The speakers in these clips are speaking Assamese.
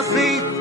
Selassie.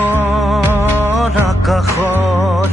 অসমৰ আকাশৰ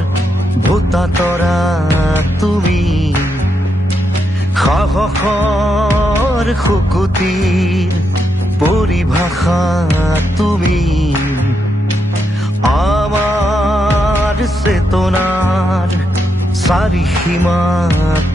ভূতাতৰা তুমি সাহসৰ শুকুতিৰ পৰিভাষা তুমি। আমাৰ চেতনাৰ চাৰিসীমা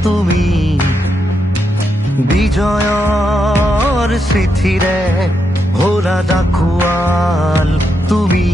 তুমি। বিজয়ৰ চিঠিৰে হোৰা ডাকুৱাল তুমি।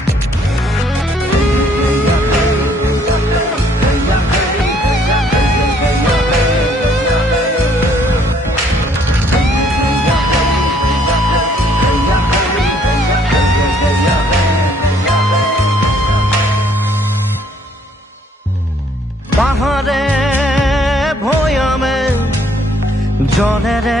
জনেৰে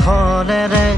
থনেৰে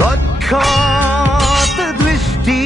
লক্ষ্যত দৃষ্টি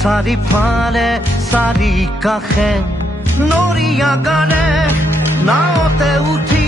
চাৰিফালে চাৰি কাষে নৰিয়া গানে নাৱতে উঠি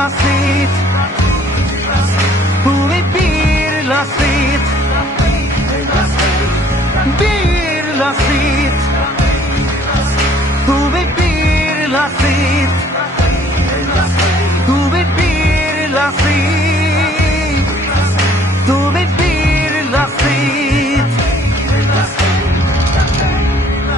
la sit. Hon är sit.